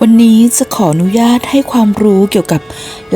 วันนี้จะขออนุญาตให้ความรู้เกี่ยวกับ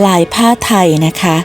ลายผ้าไทยนะคะ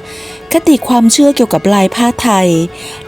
คติความเชื่อเกี่ยวกับลายผ้าไทย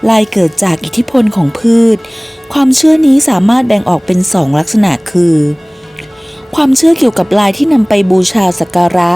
ลายเกิดจากอิทธิพลของพืช ความเชื่อนี้สามารถแบ่งออกเป็นสองลักษณะคือ ความเชื่อเกี่ยวกับลายที่นำไปบูชาสักการะ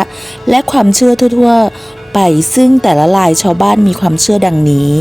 และความเชื่อทั่วๆไปซึ่งแต่ละลายชาวบ้านมีความเชื่อดังนี้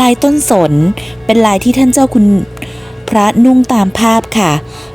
ลายต้นสนเป็นลายที่ท่านเจ้าคุณ พระนุ่งตามภาพค่ะ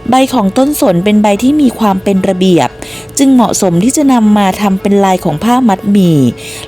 ใบของต้นสนเป็นใบที่มีความเป็นระเบียบ จึงเหมาะสมที่จะนำมาทำเป็นลายของผ้ามัดหมี่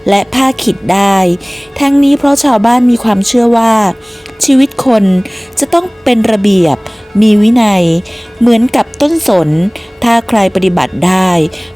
และผ้าขิดได้ ทั้งนี้เพราะชาวบ้านมีความเชื่อว่า ชีวิตคนจะต้องเป็นระเบียบ มีวินัย เหมือนกับต้นสน ถ้าใครปฏิบัติได้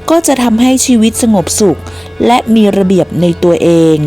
ก็จะทำให้ชีวิตสงบสุข และมีระเบียบในตัวเอง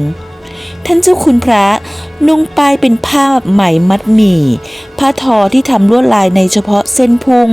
ท่านเจ้าคุณพระนุ่งป้ายเป็นผ้าไหมมัดหมี่ ผ้าทอที่ทำลวดลายในเฉพาะเส้นพุ่ง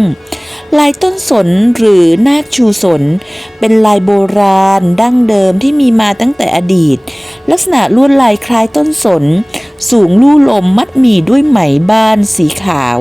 ลายต้นสนหรือนาคชูสน เป็นลายโบราณดั้งเดิมที่มีมาตั้งแต่อดีต ลักษณะลวดลายคล้ายต้นสน สูงลู่ลมมัดหมี่ด้วยไหมบ้านสีขาว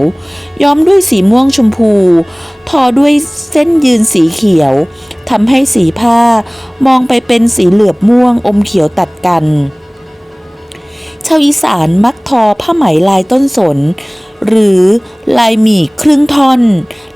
ย้อมด้วยสีม่วงชมพู ทอด้วยเส้นยืนสีเขียวทำให้สีผ้ามองไปเป็นสีเหลือบม่วงอมเขียวตัดกัน ชาวอีสานมักทอผ้าไหมลายต้นสน หรือลายหมี่ครึ่งท่อน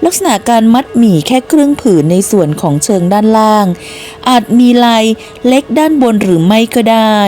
ลักษณะการมัดหมี่แค่ครึ่งผืนในส่วนของเชิงด้านล่าง อาจมีลายเล็กด้านบนหรือไม่ก็ได้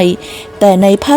แต่ในผ้า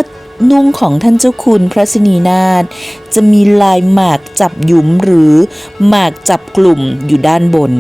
นุ่งของท่านเจ้าคุณพระสินีนาถจะมีลายหมากจับหยุมหรือหมากจับกลุ่มอยู่ด้านบน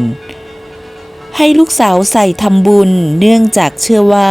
ให้ลูกสาวใส่ทำบุญเนื่องจากเชื่อว่า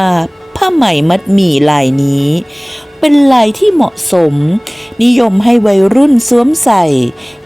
ผ้าไหมมัดหมี่ลายนี้ เป็นลายที่เหมาะสม นิยมให้วัยรุ่นสวมใส่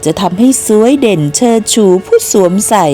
จะทำให้สวยเด่นเชิดชูผู้สวมใส่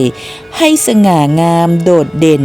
ให้สง่างามโดดเด่น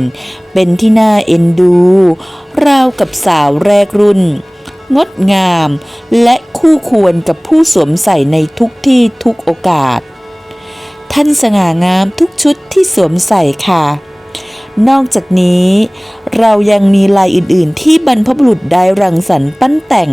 เป็นที่น่าเอ็นดู ราวกับสาวแรกรุ่น งดงามและคู่ควรกับผู้สวมใส่ในทุกที่ทุกโอกาส ท่านสง่างามทุกชุดที่สวมใส่ค่ะนอกจากนี้ เรายังมีลายอื่นๆ ที่บรรพบุรุษได้รังสรรค์ปั้นแต่ง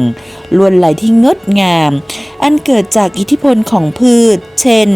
ลวดลายที่งดงาม อันเกิดจากอิทธิพลของพืช เช่น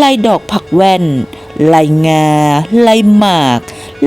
ลายดอกผักแว่น ลายงา ลายหมาก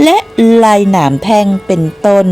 และลายหนามแท่งเป็นต้น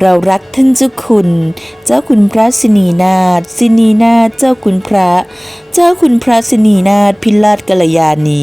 เรารักท่านเจ้าคุณ เจ้าคุณพระสินีนาถสินีนาถเจ้าคุณพระ เจ้าคุณพระสินีนาถพิราชกัลยาณี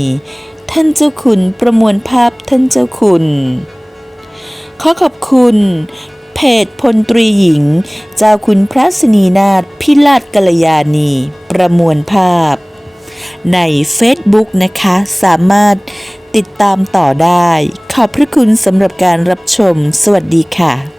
ท่านเจ้าคุณประมวลภาพท่านเจ้าคุณ ขอขอบคุณ เพจพลตรีหญิง เจ้าคุณพระสนีนาถพิราชกัลยาณี ประมวลภาพ ใน Facebook นะคะสามารถติดตามต่อได้ ขอบพระคุณสำหรับการรับชม สวัสดีค่ะ